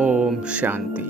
Om Shanti.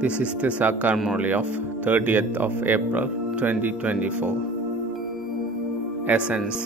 This is the Sakar Murli of 30th of April 2024. Essence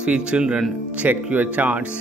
Sweet children, check your charts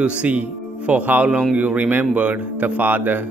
to see for how long you remembered the Father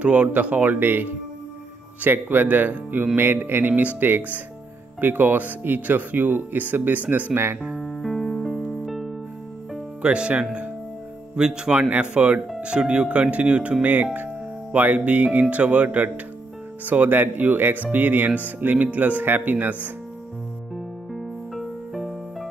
throughout the whole day. Check whether you made any mistakes because each of you is a businessman. Question Which one effort should you continue to make while being introverted so that you experience limitless happiness?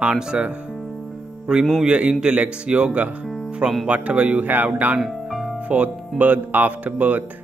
Answer Remove your intellect's yoga from whatever you have done for birth after birth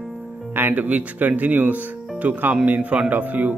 and which continues to come in front of you.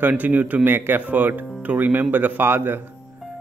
Continue to make effort to remember the Father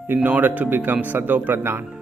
in order to become Satopradhan.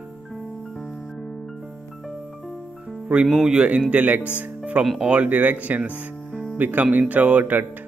Remove your intellects from all directions, become introverted,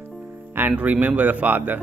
and remember the Father.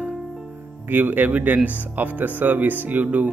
Give evidence of the service you do,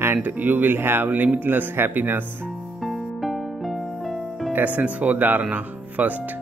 and you will have limitless happiness. Essence for Dharana First,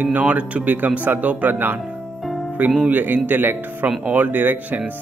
in order to become Satopradhan, remove your intellect from all directions,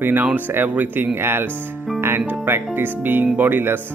renounce everything else, and practice being bodiless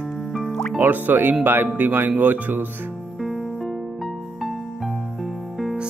also imbibe divine virtues.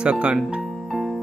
Second,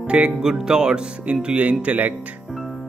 take good thoughts into your intellect.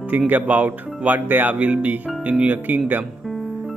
Think about what there will be in your kingdom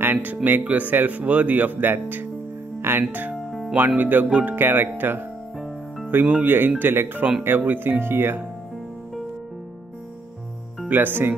and make yourself worthy of that and one with a good character. Remove your intellect from everything here. Blessing.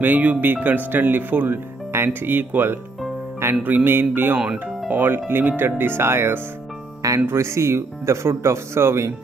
May you be constantly full and equal and remain beyond all limited desires and receive the fruit of serving.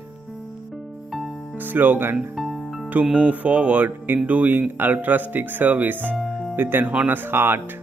Slogan To move forward in doing altruistic service with an honest heart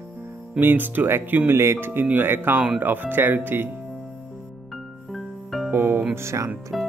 means to accumulate in your account of charity. Om Shanti.